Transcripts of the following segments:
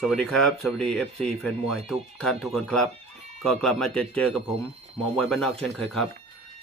สวัสดีครับ สวัสดี FC แฟนมวยทุกท่านทุกคนครับ ก็กลับมาเจอเจอกับผมหมอมวยบ้านนอกเช่นเคยครับ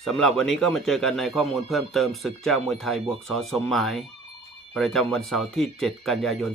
สำหรับวันนี้ก็มาเจอกันในข้อมูลเพิ่มเติมศึกเจ้ามวยไทยบวกสอสมหมาย ประจำวันเสาร์ที่ 7 กันยายน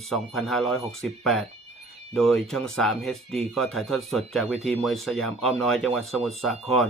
2568 โดยช่อง 3 HD ก็ถ่ายทอดสดจากเวทีมวยสยามอ้อมน้อยจังหวัดสมุทรสาคร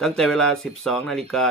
ตั้งแต่เวลา 12นาฬิกา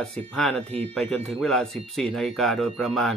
15นาทีไปจนถึงเวลา 14นาฬิกาโดยประมาณ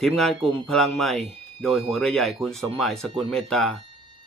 ทีมงานกลุ่มพลังใหม่ โดยหัวเรือใหญ่คุณสมหมายสกุลเมตตา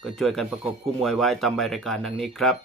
ก็ช่วยกันประกบคู่มวยไว้ตามใบรายการดังนี้ครับ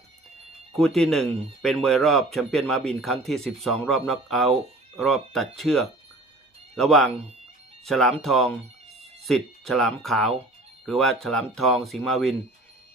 คู่ที่ 1 เป็นมวยรอบแชมเปี้ยนม้าบินครั้งที่ 12 รอบน็อกเอาท์รอบตัดเชือก ระหว่างฉลามทองสิทธิ์ฉลามขาว หรือว่าฉลามทองสิงห์มาวิน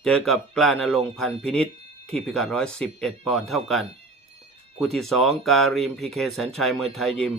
เจอกับกล้านรงพันธ์พินิษที่พิกัด 111 ปอนด์เท่ากัน คู่ที่ 2 การีมพีเคแสนชัยมวยไทยยิม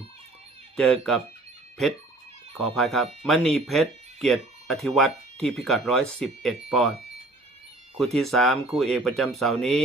เจอกับเพชรขออภัยครับมณีเพชร เกียรติอธิวัตรที่พิกัด 111 ปอนด์คู่ที่ 3 คู่เอกประจำเสาร์นี้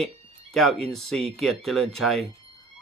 เจ้าอินทรีเกียรติเจริญชัย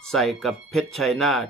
ใส่กับเพชรชัยนาท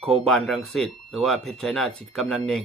โคบานรังสิตหรือว่าเพชรชัยนาทสิทธิ์กำนันเอง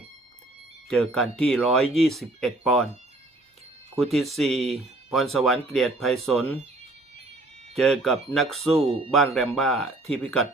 เจอกันที่ 121 ปอนด์คู่ที่ 4 พรสวรรค์เกียรติไพศาลเจอกับนักสู้บ้านแรมบ้าที่พิกัด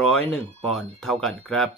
101 ปอนด์เท่ากันครับ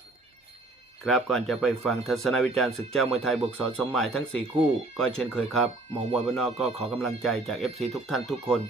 ครับก่อนจะไปฟังทัศนวิจารณ์ศึกเจ้ามวยไทยบวกสอนสมหมายทั้ง 4 คู่ ก็เช่นเคยครับหมอมวยบ้านนอกก็ขอกำลังใจจาก FC ทุกท่านทุกคน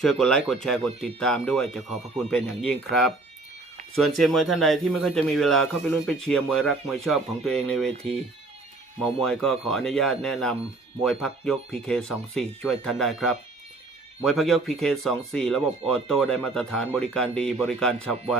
ช่วยกดไลค์กดแชร์กดติดตามด้วยจะขอพระคุณเป็นอย่างยิ่งครับ ส่วนเซียนมวยท่านใดที่ไม่ค่อยจะมีเวลาเข้าไปลุ้นไปเชียร์มวยรักมวยชอบของตัวเองในเวทีหมอมวยก็ขออนุญาตแนะนำมวยพักยก PK24 ช่วยท่านได้ครับมวยพักยก PK24 ระบบออโต้ได้มาตรฐานบริการดีบริการฉับไว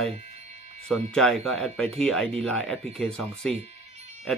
สนใจก็แอดไปที่ ID Line PK24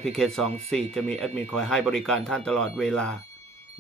PK24 จะมีแอดมินคอยให้บริการท่านตลอดเวลา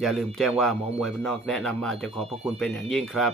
อย่าลืมแจ้งว่าหมอมวยบ้านนอกแนะนำมาจะขอพระคุณเป็นอย่างยิ่งครับ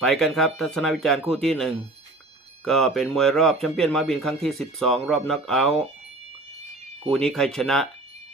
ไปกันครับ ทัศนวิจารณ์คู่ที่หนึ่งก็เป็นมวยรอบแชมเปี้ยนมาบินครั้งที่ 12 รอบน็อกเอาท์คู่นี้ใครชนะ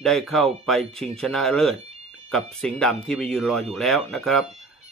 ได้เข้าไปชิงชนะเลิศกับสิงห์ดำที่ไปยืนรออยู่แล้วนะครับ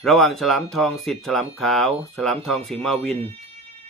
ระหว่างฉลามทองสิทธิ์ฉลามขาว ฉลามทองสิงห์มาวิน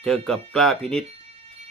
เจอกับกล้าพินิษ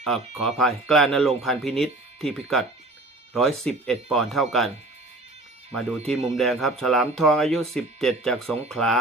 อขออภัยกล้านรงพันพินิษที่พิกัด 111 ปอนด์เท่ากัน มาดูที่มุมแดงครับ ฉลามทองอายุ 17 จากสงขลา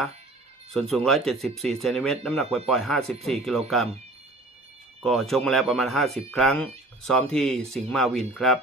ส่วนสูง 174 เซนติเมตร น้ำหนักปล่อยๆ54 กิโลกรัม ก็ชกมาแล้วประมาณ 50 ครั้ง ซ้อมที่สิงห์มาวินครับ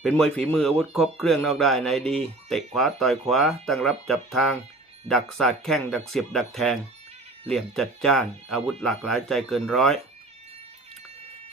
เป็นมวยฝีมืออาวุธครบเครื่องนอกได้ในดี เตะขวาต่อยขวา ตั้งรับจับทาง ดักสาดแข้ง ดักเสียบ ดักแทง เหลี่ยมจัดจ้าน อาวุธหลากหลายใจเกินร้อย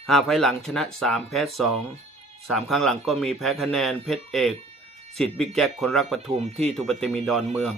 หาไฟหลังชนะ 3 แพ้2 3 ครั้งหลังก็มีแพ้คะแนนเพชรเอกสิทธิ์บิ๊กแจ็คคนรักปทุมที่ทุปติมีดอนเมือง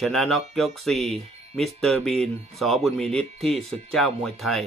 ชนะน็อกยก 4 มิสเตอร์บีนสอบุญมีฤทธิ์ที่ศึกเจ้ามวยไทย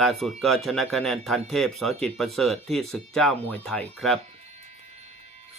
ล่าสุดก็ชนะคะแนนทันเทพสอจิตประเสริฐที่ศึกเจ้ามวยไทยครับ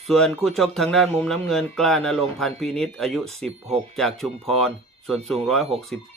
ส่วนคู่ชกทางด้านมุมน้ำเงินกล้านรงค์พันธ์พินิษอายุ 16 จากชุมพร ส่วนสูง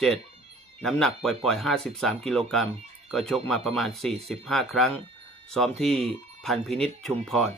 167 น้ำหนักปล่อยๆ 53 กิโลกรัม ก็ชกมาประมาณ 45 ครั้ง ซ้อมที่พันพินิษชุมพร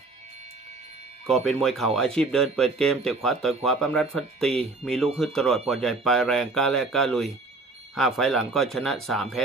ก็เป็นมวยเข่าอาชีพเดินเปิดเกม เตะขวาต่อยขวาปั้มรัดฟัดตี มีลูกฮึดตลอดปอดใหญ่ปลายแรงกล้าแลกกล้าลุย 5 ไฟหลังก็ชนะ 3 แพ้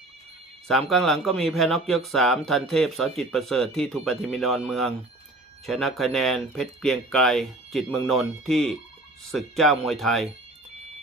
2สามกลางหลังก็มีแพน็อกยกสามทันเทพสอจิตประเสริฐที่ทุปฏิมิดอนเมือง ชนะคะแนนเพชรเกรียงไกรจิตเมืองนนท์ที่ศึกเจ้ามวยไทย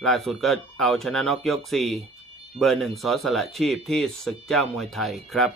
ล่าสุดก็เอาชนะน็อกยก 4 เบอร์หนึ่งสอสละชีพที่ศึกเจ้ามวยไทยครับ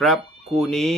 ครับคู่นี้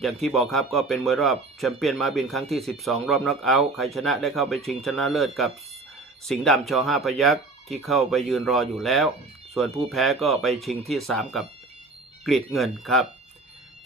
อย่างที่บอกครับก็เป็นมวยรอบแชมเปี้ยนมาบินครั้งที่ 12 รอบน็อกเอาท์ใครชนะได้เข้าไปชิงชนะเลิศกับสิงห์ดำชอห้าพยักษ์ที่เข้าไปยืนรออยู่แล้ว ส่วนผู้แพ้ก็ไปชิงที่ 3 กับกรีดเงินครับ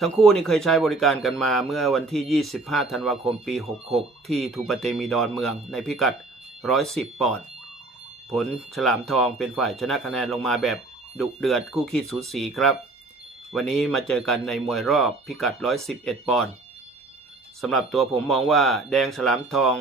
ทั้งคู่นี่เคยใช้บริการกันมาเมื่อวันที่ 25 ธันวาคมปี 66 ที่ทูปเตมีดอนเมืองในพิกัด 110 ปอนด์ผลฉลามทองเป็นฝ่ายชนะคะแนนลงมาแบบดุเดือดคู่ขี้สูสีครับ วันนี้มาเจอกันในมวยรอบพิกัด 111 ปอนด์สำหรับตัวผมมองว่าแดงฉลามทอง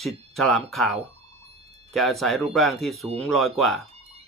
ฉิดฉลามขาว จะอาศัยรูปร่างที่สูงลอยกว่า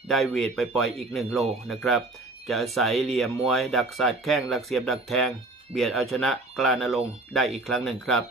ได้เวทไปปล่อยอีก 1 โลนะครับ จะอาศัยเหลี่ยมมวย ดักสาดแข้งดักเสียบดักแทง เบียดเอาชนะกลานรงได้อีกครั้งหนึ่งครับ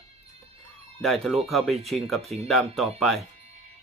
ได้ทะลุเข้าไปชิงกับสิงห์ดำต่อไป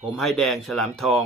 ผมให้แดงฉลามทอง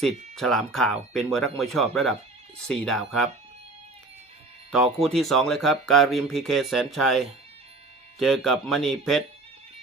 สิทธิ์ฉลามขาว เป็นมวยรักมวยชอบระดับ 4 ดาวครับ ต่อคู่ที่ 2 เลยครับ การิมพีเคแสนชัย เจอกับมณีเพชร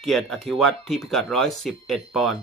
เกียรติอธิวัตรที่พิกัด 111 ปอนด์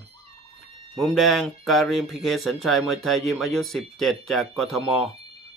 มุมแดงการิมพีเคแสัญชัยมวยไทยยิมอายุ 17 จากกทม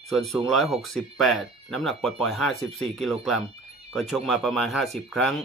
ส่วนสูง 168 น้ำหนักปล่อยๆ54 กิโลกรัม ก็ชกมาประมาณ 50 ครั้ง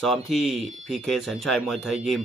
ซ้อมที่พีเคแสัญชัยมวยไทยยิม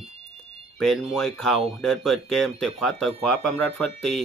เป็นมวยเข่าเดินเปิดเกมเตะขวาต่อยขวาปั๊มรัดฟัดตี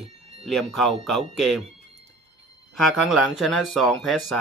เหลี่ยมเข่าเก๋าเกมห้าครั้งหลังชนะ 2 แพ้3ส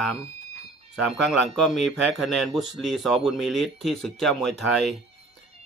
ามครั้งหลังก็มีแพ้คะแนนบุสลีสอบุญมีฤทธิ์ที่ศึกเจ้ามวยไทย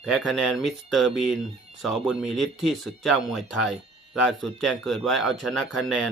แพ้คะแนนมิสเตอร์บีนสอบุญมีฤทธิ์ที่ศึกเจ้ามวยไทย ล่าสุดแจ้งเกิดไว้เอาชนะคะแนน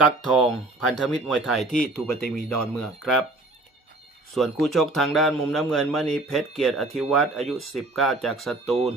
กักทองพันธมิตรมวยไทยที่ทูปติมีดอนเมืองครับ ส่วนคู่ชกทางด้านมุมน้ำเงินมณีเพชรเกียรติอธิวัตรอายุ 19 จากสตูล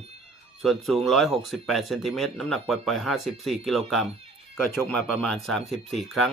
ส่วนสูง 168เซนติเมตรน้ำหนักปล่อยๆ54 กิโลกรัม ก็ชกมาประมาณ 34 ครั้ง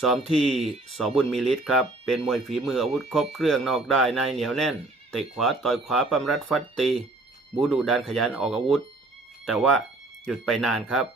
ซ้อมที่สอบุญมีฤทธิ์ครับ เป็นมวยฝีมืออาวุธครบเครื่องนอกได้ในเหนียวแน่น เตะขวาต่อยขวาปั๊มรัดฟัดตีบูดูดันขยันออกอาวุธ แต่ว่าหยุดไปนานครับ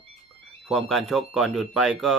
ฟอร์มการชกก่อนหยุดไปก็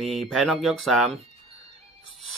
มีแพ้นอกยก 3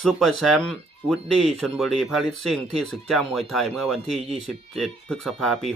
ซูเปอร์แชมป์วูดดี้ชนบุรีพาริสซิ่งที่ศึกเจ้ามวยไทยเมื่อวันที่ 27 พฤษภาปี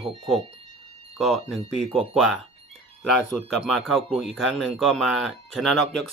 66 ก็ 1 ปีกว่าๆล่าสุดกลับมาเข้ากรุงอีกครั้งหนึ่งก็มาชนะนอกยก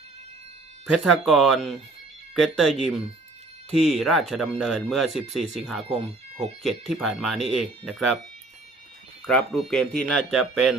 3 เพชรกรเกรเตอร์ยิม ที่ราชดำเนินเมื่อ 14 สิงหาคม 67 ที่ผ่านมานี้เองนะครับ ครับรูปเกมที่น่าจะเป็น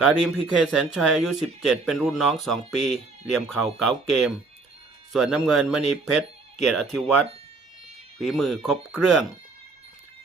การิมพีเคแสนชัยอายุ 17 เป็นรุ่นน้อง 2 ปี เหลี่ยมเข่าเก๋าเกม ส่วนน้ำเงินมณีเพชร เกียรติอธิวัตรฝีมือครบเครื่อง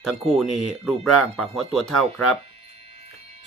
ทั้งคู่นี่รูปร่างปากหัวตัวเท่าครับ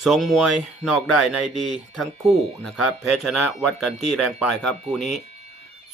ทรงมวยนอกได้ในดีทั้งคู่นะครับแพ้ชนะวัดกันที่แรงปลายครับคู่นี้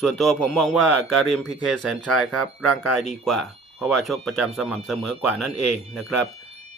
ส่วนตัวผมมองว่าการิมพีเคแสนชัยครับ ร่างกายดีกว่า เพราะว่าชกประจำสม่ำเสมอกว่านั่นเองนะครับ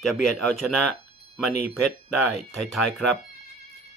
จะเบียดเอาชนะมณีเพชรได้ท้ายๆครับ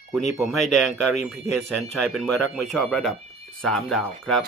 คู่นี้ผมให้แดงการิมพีเคแสนชัยเป็นมวยรักมวยชอบระดับ 3 ดาวครับ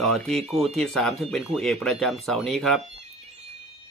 ต่อที่คู่ที่ 3 ซึ่งเป็นคู่เอกประจำเสาร์นี้ครับ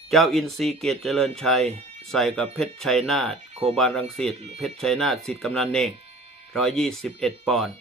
เจ้าอินทรีเกียรติเจริญชัย ใส่กับเพชรชัยนาทโคบานรังสิตเพชรชัยนาทสิทธิ์กำนันเน่ง121 ปอนด์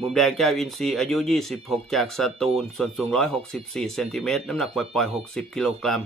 มุมแดงเจ้าอินทรีอายุ 26 จากสตูล ส่วนสูง 164 เซนติเมตรน้ำหนักปล่อย ๆ 60 กิโลกรัม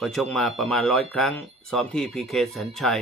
ก็ชกมาประมาณ 100 ครั้ง ซ้อมที่พีเคแสนชัย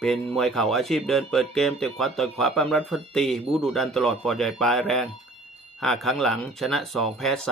เป็นมวยเข่าอาชีพเดินเปิดเกมเตะขวาต่อยขวาปั้มรัดฟันตีบูดูดันตลอดปอดใหญ่ปลายแรง 5 ครั้งหลังชนะ 2 แพ้3ส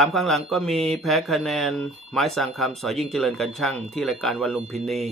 ามครั้งหลังก็มีแพ้คะแนนไม้สังคำสอยยิ่งเจริญกันช่างที่รายการวันลุมพินี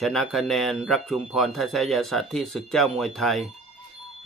ชนะคะแนนรักชุมพรทัศยาสัตว์ที่ศึกเจ้ามวยไทย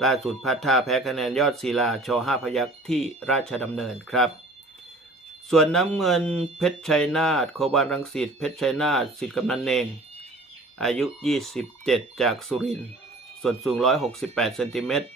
ล่าสุดพัดท่าแพ้คะแนนยอดศิลาชห้าพยักที่ราชดำเนินครับส่วนน้ำเงินเพชรชัยนาทโคบานรังสิตเพชรชัยนาทสิทธิ์กำนันเนง อายุ 27 จากสุรินทร์ส่วนสูง 168เซนติเมตร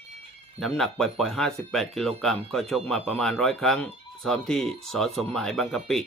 น้ำหนักปล่อยๆ 58 กิโลกรัมก็ชกมาประมาณร้อยครั้ง ซ้อมที่สอสมหมายบางกะปิ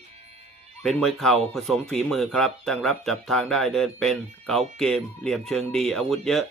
เป็นมวยเข่าผสมฝีมือครับ ตั้งรับจับทางได้เดินเป็นเก๋าเกม เหลี่ยมเชิงดีอาวุธเยอะ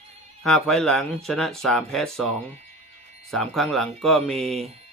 5 ไฟหลังชนะ 3 แพ้ 2 3 ครั้งหลังก็มี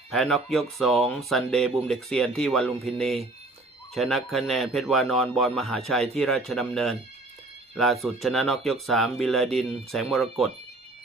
แพ้น็อกยก 2 ซันเดย์บูมเด็กเซียนที่วันลุมพินี ชนะคะแนนเพชรวานอนบอลมหาชัยที่ราชดำเนิน ล่าสุดชนะนอกยก 3 บิลาดิน แสงมรกต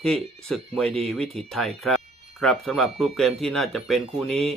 ที่ศึกมวยดีวิถีไทยครับ ครับสำหรับรูปเกมที่น่าจะเป็นคู่นี้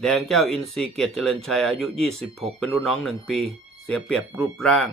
แดงเจ้าอินทรีเกียรติเจริญชัยอายุ 26 เป็นรุ่นน้อง 1 ปี เสียเปรียบรูปร่าง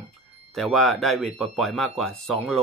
แต่ว่าได้เวทปล่อยมากกว่า 2 โล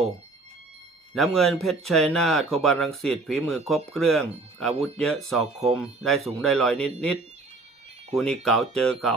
น้ำเงินเพชรชัยนาทโคบานรังสิตฝีมือครบเครื่อง อาวุธเยอะศอกคม ได้สูงได้ลอยนิดๆคู่นี้เก๋าเจอเก๋า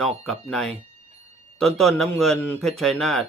นอกกับใน ต้นๆนน้ำเงินเพชรชัยนาท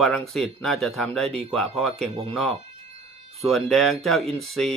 บารังสิตน่าจะทำได้ดีกว่าเพราะว่าเก่งวงนอก ส่วนแดงเจ้าอินทรี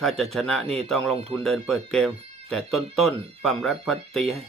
ถ้าจะชนะนี่ต้องลงทุนเดินเปิดเกม แต่ต้นๆปั๊มรัดพัดตีให้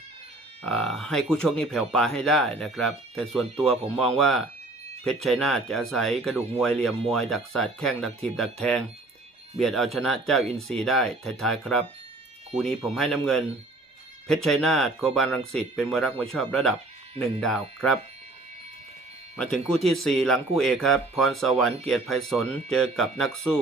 ให้คู่ชกนี่แผ่วปลาให้ได้นะครับ แต่ส่วนตัวผมมองว่าเพชรชัยนาจะอาศัยกระดูกมวยเหลี่ยมมวย ดักศาสตร์แข้งดักถีบดักแทง เบียดเอาชนะเจ้าอินทรีได้ท้ายๆครับ คู่นี้ผมให้น้ำเงิน เพชรชัยนาโคบานรังสิตเป็นมวยรักมวยชอบระดับ 1 ดาวครับ มาถึงคู่ที่ 4 หลังคู่เอกครับ พรสวรรค์เกียรติไพศาลเจอกับนักสู้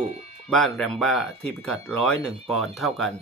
บ้านแรมบ้าที่พิกัด 101 ปอนด์เท่ากัน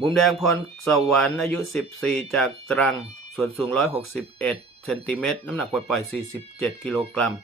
มุมแดงพรสวรรค์อายุ 14 จากตรัง ส่วนสูง 161 เซนติเมตร น้ำหนักปล่อย 47 กิโลกรัม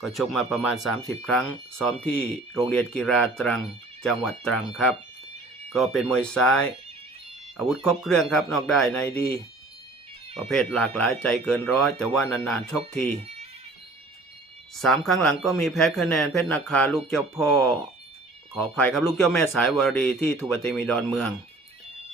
ก็ชกมาประมาณ 30 ครั้ง ซ้อมที่โรงเรียนกีฬาตรัง จังหวัดตรังครับ ก็เป็นมวยซ้าย อาวุธครบเครื่องครับ นอกได้ในดี ประเภทหลากหลายใจเกินร้อย แต่ว่านานๆชกที สามครั้งหลังก็มีแพ้คะแนนเพชรนาคาลูกเจ้าพ่อ ขออภัยครับลูกเจ้าแม่สายวารีที่ทุบเตมีดอนเมือง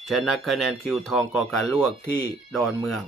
ชนะคะแนนคิวทองก่อการลวกที่ดอนเมือง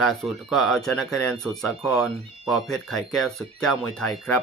ล่าสุดก็เอาชนะคะแนนสุดสาครปอเพชรไข่แก้วศึกเจ้ามวยไทยครับ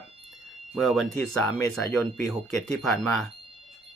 เมื่อวันที่ 3 เมษายนปี 67 ที่ผ่านมา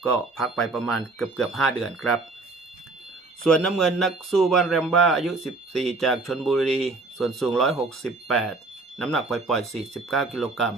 ก็พักไปประมาณเกือบเกือบ5เดือนครับ ส่วนน้ำเงินนักสู้บ้านแรมบ้าอายุ 14 จากชนบุรี ส่วนสูง 168 น้ำหนักปล่อยๆ49 กิโลกรัม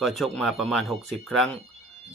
ก็ชกมาประมาณ 60 ครั้ง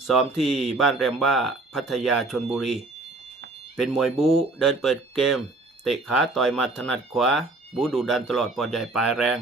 ซ้อมที่บ้านแรมบ้าพัทยาชนบุรี เป็นมวยบู๊เดินเปิดเกม เตะขาต่อยมัดถนัดขวา บู๊ดุดันตลอดปอดใหญ่ปลายแรง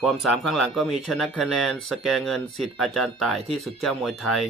ฟอร์มสามครั้งหลังก็มีชนะคะแนนสแกเงินสิทธิ์อาจารย์ต่ายที่ศึกเจ้ามวยไทย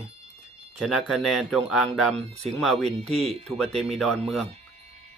ชนะคะแนนจงอางดำสิงห์มาวินที่ทูปเตมีดอนเมือง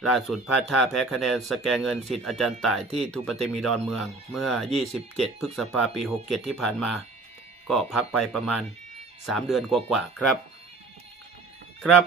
ล่าสุดพลาดท่าแพ้คะแนนสแกเงินสิทธิ์อาจารย์ต่ายที่ทูปเตมีดอนเมือง เมื่อ 27 พฤษภาปี 67 ที่ผ่านมา ก็พักไปประมาณ 3 เดือนกว่าๆครับ ครับ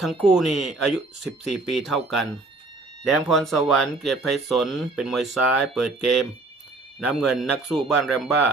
ทั้งคู่นี่อายุ 14 ปีเท่ากัน แดงพรสวรรค์เกียรติไพศาลเป็นมวยซ้ายเปิดเกม น้ำเงินนักสู้บ้านแรมบ้า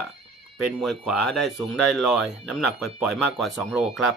เป็นมวยขวาได้สูงได้ลอย น้ำหนักปล่อยๆมากกว่า 2 โลครับ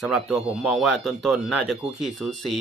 สำหรับตัวผมมองว่าต้นๆน่าจะคู่ขี้สูสี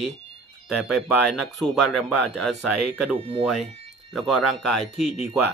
แต่ไปปลายนักสู้บ้านแรมบ้าจะอาศัยกระดูกมวย แล้วก็ร่างกายที่ดีกว่า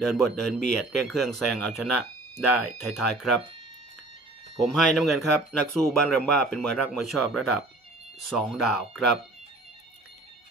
เดินบทเดินเบียดเร่งเครื่องแซงเอาชนะได้ท้ายๆครับ ผมให้น้ำเงินครับ นักสู้บ้านแรมบ้าเป็นมวยรักมวยชอบระดับ 2 ดาวครับ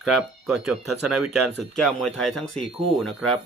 ครับก็จบทัศนวิจารณ์ศึกเจ้ามวยไทยทั้ง 4 คู่นะครับ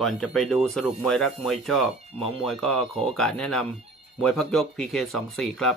ก่อนจะไปดูสรุปมวยรักมวยชอบ หมอมวยก็ขอโอกาสแนะนำมวยพักยก PK24 ครับ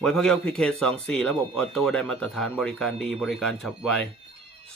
มวยพักยก PK24 ระบบออโต้ได้มาตรฐานบริการดีบริการฉับไว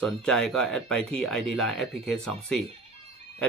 สนใจก็แอดไปที่ ID Line PK24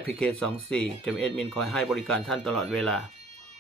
PK24 จะมีแอดมินคอยให้บริการท่านตลอดเวลา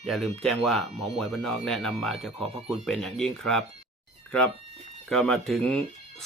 อย่าลืมแจ้งว่าหมอหมวยบ้านนอกแนะนำมาจะขอพระคุณเป็นอย่างยิ่งครับ ครับ ก็มาถึง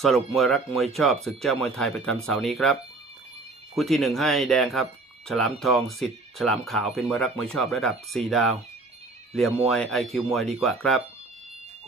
สรุปมวยรักมวยชอบศึกเจ้ามวยไทยประจำเสาร์นี้ครับ คู่ที่หนึ่งให้แดงครับ ฉลามทองสิทธิ์ฉลามขาวเป็นมวยรักมวยชอบระดับ 4 ดาว เหลี่ยมมวย IQ มวยดีกว่าครับ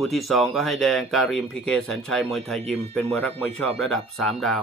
คู่ที่สองก็ให้แดงการีมพีเคแสนชัยมวยไทยยิม เป็นมวยรักมวยชอบระดับ 3 ดาว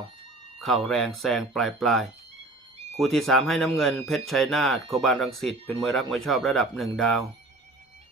เข่าแรงแซงปลายปลายๆคู่ที่สามให้น้ำเงินเพชรชัยนาทโคบานรังสิตเป็นมวยรักมวยชอบระดับ 1 ดาว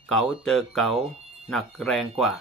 เก๋าเจอเก๋าหนักแรงกว่า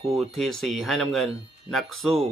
คู่ที่ 4 ให้น้ำเงิน นักสู้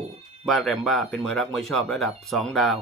บ้านแรมบ้าเป็นมวยรักมวยชอบระดับ 2 ดาว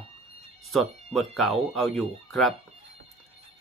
สดบทเก๋าเอาอยู่ครับ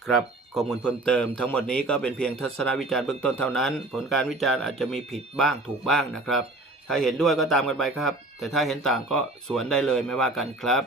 ครับ ข้อมูลเพิ่มเติมทั้งหมดนี้ก็เป็นเพียงทัศนวิจารณ์เบื้องต้นเท่านั้น ผลการวิจารณ์อาจจะมีผิดบ้างถูกบ้างนะครับ ถ้าเห็นด้วยก็ตามกันไปครับ แต่ถ้าเห็นต่างก็สวนได้เลยไม่ว่ากันครับ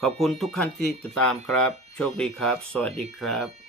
ขอบคุณทุกท่านที่ติดตามครับ โชคดีครับ สวัสดีครับ